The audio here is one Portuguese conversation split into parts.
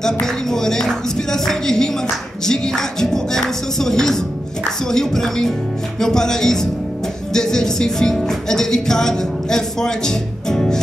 da pele morena, inspiração de rima, digna de poema, seu sorriso sorriu pra mim, meu paraíso. Desejo sem fim, é delicada, é forte,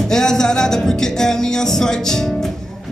é azarada porque é a minha sorte.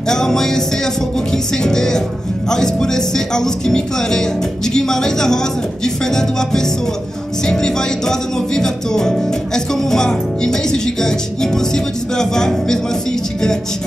É o amanhecer, é fogo que incendeia, ao escurecer, a luz que me clareia. De Guimarães a Rosa, de Fernando a Pessoa, sempre vaidosa, não vive à toa. És como o mar, imenso gigante, impossível desbravar, mesmo assim instigante.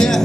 Na guerra,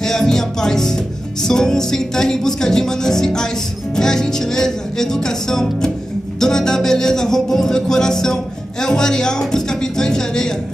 é a minha paz. Sou um sem terra em busca de mananciais. É a gentileza, educação. Dona da beleza roubou o meu coração. É o areal dos capitães de areia.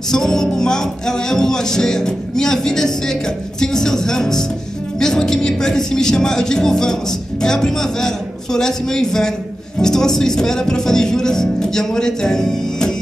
Sou um lobo mau, ela é uma lua cheia. Minha vida é seca, sem os seus ramos. Mesmo que me perca se me chamar, eu digo vamos. É a primavera, floresce meu inverno. Estou à sua espera para fazer juras de amor eterno.